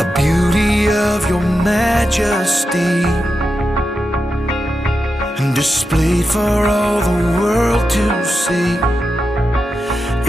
of your majesty and displayed for all the world to see.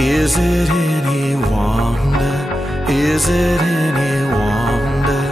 Is it any wonder? Is it any wonder?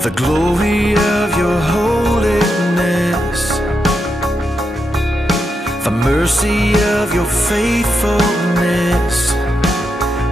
The glory of your holiness, the mercy of your faithfulness.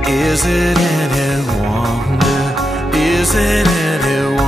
Is it any wonder? Is it any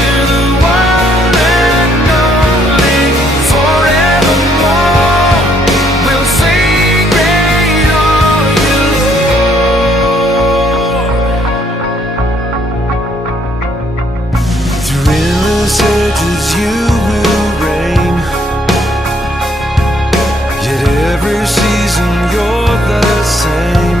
season you're the same.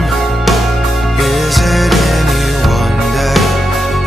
Is it any wonder,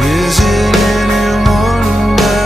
is it any wonder?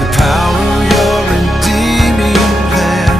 The power of your redeeming plan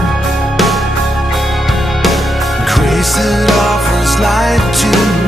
Grace that offers life to me